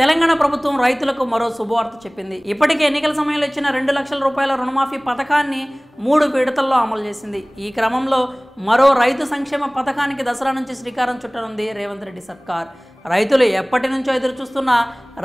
తెలంగాణ ప్రభుత్వం రైతులకు మరో శుభవార్త చెప్పింది. ఇప్పటికే ఎన్నికల సమయంలో ఇచ్చిన రెండు లక్షల రూపాయల రుణమాఫీ పథకాన్ని మూడు విడతల్లో అమలు చేసింది. ఈ క్రమంలో మరో రైతు సంక్షేమ పథకానికి దసరా నుంచి శ్రీకారం చుట్టనుంది రేవంత్ రెడ్డి సర్కార్. రైతులు ఎప్పటి నుంచో ఎదురు చూస్తున్న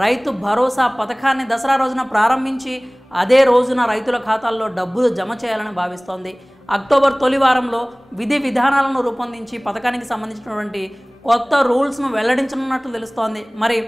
రైతు భరోసా పథకాన్ని దసరా రోజున ప్రారంభించి అదే రోజున రైతుల ఖాతాల్లో డబ్బులు జమ చేయాలని భావిస్తోంది. అక్టోబర్ తొలి వారంలో విధి విధానాలను రూపొందించి పథకానికి సంబంధించినటువంటి కొత్త రూల్స్ను వెల్లడించనున్నట్లు తెలుస్తోంది. మరి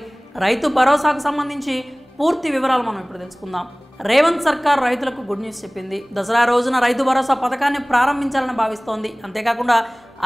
రైతు భరోసాకు సంబంధించి పూర్తి వివరాలు మనం ఇప్పుడు తెలుసుకుందాం. రేవంత్ సర్కార్ రైతులకు గుడ్ న్యూస్ చెప్పింది. దసరా రోజున రైతు భరోసా పథకాన్ని ప్రారంభించాలని భావిస్తోంది. అంతేకాకుండా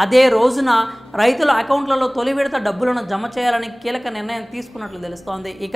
అదే రోజున రైతుల అకౌంట్లలో తొలి విడత డబ్బులను జమ చేయాలని కీలక నిర్ణయం తీసుకున్నట్లు తెలుస్తోంది. ఇక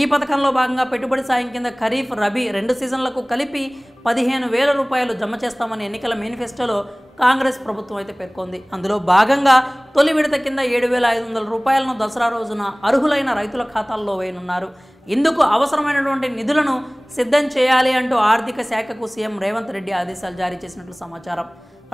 ఈ పథకంలో భాగంగా పెట్టుబడి సాయం కింద ఖరీఫ్ రబీ రెండు సీజన్లకు కలిపి పదిహేను వేల రూపాయలు జమ చేస్తామని ఎన్నికల మేనిఫెస్టోలో కాంగ్రెస్ ప్రభుత్వం అయితే పేర్కొంది. అందులో భాగంగా తొలి విడత కింద ఏడు వేల ఐదు వందల రూపాయలను దసరా రోజున అర్హులైన రైతుల ఖాతాల్లో వేయనున్నారు. ఇందుకు అవసరమైనటువంటి నిధులను సిద్ధం చేయాలి అంటూ ఆర్థిక శాఖకు సీఎం రేవంత్ రెడ్డి ఆదేశాలు జారీ చేసినట్లు సమాచారం.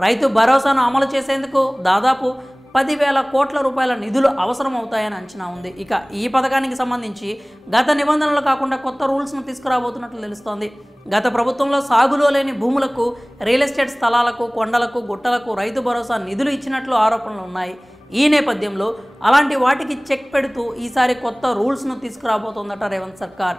రైతు భరోసాను అమలు చేసేందుకు దాదాపు పదివేల కోట్ల రూపాయల నిధులు అవసరమవుతాయని అంచనా ఉంది. ఇక ఈ పథకానికి సంబంధించి గత నిబంధనలు కాకుండా కొత్త రూల్స్ను తీసుకురాబోతున్నట్లు తెలుస్తోంది. గత ప్రభుత్వంలో సాగులో లేని భూములకు రియల్ ఎస్టేట్ స్థలాలకు కొండలకు గుట్టలకు రైతు భరోసా నిధులు ఇచ్చినట్లు ఆరోపణలు ఉన్నాయి. ఈ నేపథ్యంలో అలాంటి వాటికి చెక్ పెడుతూ ఈసారి కొత్త రూల్స్ను తీసుకురాబోతోందట రేవంత్ సర్కార్.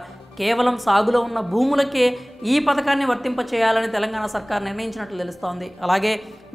కేవలం సాగులో ఉన్న భూములకే ఈ పథకాన్ని వర్తింపచేయాలని తెలంగాణ సర్కార్ నిర్ణయించినట్లు తెలుస్తోంది. అలాగే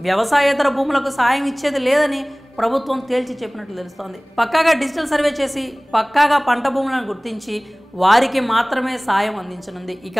వ్యవసాయేతర భూములకు సాయం ఇచ్చేది లేదని ప్రభుత్వం తేల్చి చెప్పినట్లు తెలుస్తోంది. పక్కాగా డిజిటల్ సర్వే చేసి పక్కాగా పంట భూములను గుర్తించి వారికి మాత్రమే సాయం అందించనుంది. ఇక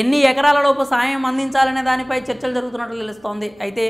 ఎన్ని ఎకరాలలోపు సాయం అందించాలనే దానిపై చర్చలు జరుగుతున్నట్లు తెలుస్తోంది. అయితే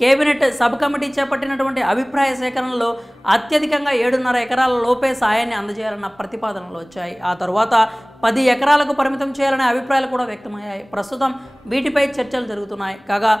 కేబినెట్ సబ్ కమిటీ చేపట్టినటువంటి అభిప్రాయ సేకరణలో అత్యధికంగా ఏడున్నర ఎకరాల లోపే సాయాన్ని అందజేయాలన్న ప్రతిపాదనలు వచ్చాయి. ఆ తర్వాత పది ఎకరాలకు పరిమితం చేయాలనే అభిప్రాయాలు కూడా వ్యక్తమయ్యాయి. ప్రస్తుతం వీటిపై చర్చలు జరుగుతున్నాయి. కాగా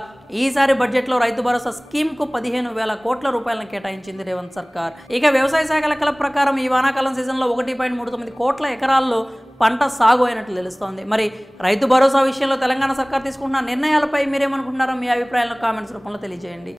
ఈసారి బడ్జెట్లో రైతు భరోసా స్కీమ్కు పదిహేను వేల కోట్ల రూపాయలను కేటాయించింది రేవంత్ సర్కార్. ఇక వ్యవసాయ శాఖ లెక్కల ప్రకారం ఈ వానాకాలం సీజన్లో ఒకటి పాయింట్ మూడు తొమ్మిది కోట్ల ఎకరాల్లో పంట సాగు అయినట్లు తెలుస్తోంది. మరి రైతు భరోసా విషయంలో తెలంగాణ సర్కార్ తీసుకుంటున్న నిర్ణయాలపై మీరేమనుకుంటున్నారో మీ అభిప్రాయాలను కామెంట్స్ రూపంలో తెలియజేయండి.